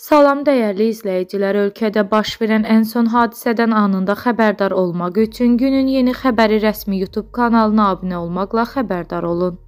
Salam dəyərli izləyicilər, ölkədə baş verən ən son hadisədən anında xəbərdar olmaq üçün günün yeni xəbəri rəsmi YouTube kanalına abunə olmaqla xəbərdar olun.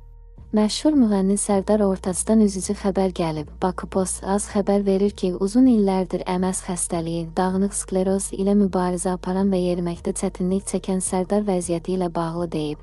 Məşhur müğənni Sərdar Ortacdan üzücü xəbər gəlib. Bakıpost az xəbər verir ki, uzun illərdir MS xəstəliyi, dağınıq skleroz ilə mübarizə aparan və yeriməkdə çətinlik çəkən Sərdar vəziyyəti ilə bağlı deyib.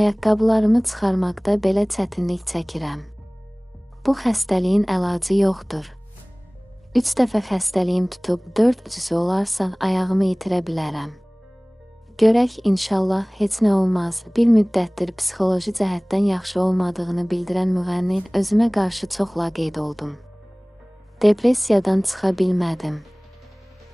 Ayaqqabılarımı çıxarmaqda belə çətinlik çəkirəm. Bu xəstəliyin əlacı yoxdur. 3 dəfə xəstəliyim tutub 4 cüzü olarsa ayağımı itirə bilərəm. Görək inşallah heç nə olmaz. Bir müddətdir psixoloji cəhətdən yaxşı olmadığını bildirən müğənni özümə qarşı çox laqeyd oldum. Depressiyadan çıxa bilmədim.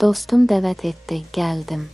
Dostum dəvət etdi, gəldim.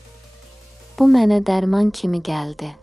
Bu mənə dərman kimi gəldi.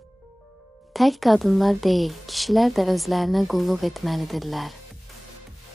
Tək qadınlar deyil, kişilər də özlərinə qulluq etməlidirlər.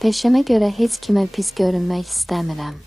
Peşəmə görə heç kimə pis görünmək istəmirəm.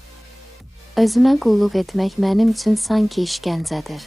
Özümə qulluq etmək mənim üçün sanki işgəncədir.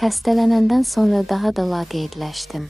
Xəstələnəndən sonra daha da laqeydləşdim.